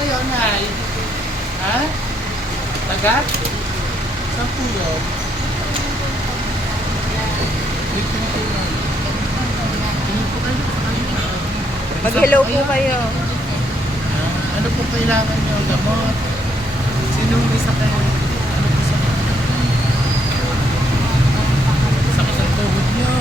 kayo, Nay? Ha? Taga? Saan po yun? Po. Tingin po kayo sa. Mag-hello po kayo. Ano po kailangan nyo? Gamot? Sinong isa kayo? Ano po sa Sakit ang tuhod nyo.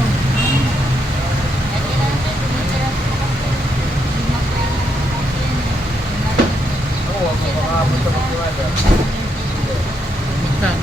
Magkano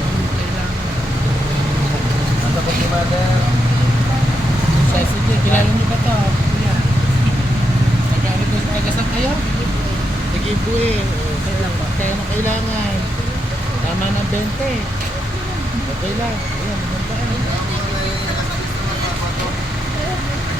ang kailangan? Sa sige, kilala niyo ba to? Kuya. Nagkano po nagasan kayo? Sige po eh. Na kailangan. Tama ng 20. Okay lang. Ayan, magandaan.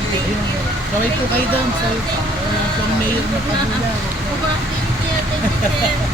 Ayun. Kaway po kayo doon sa, uh, sa mayor ng Pagula. Thank you, sir.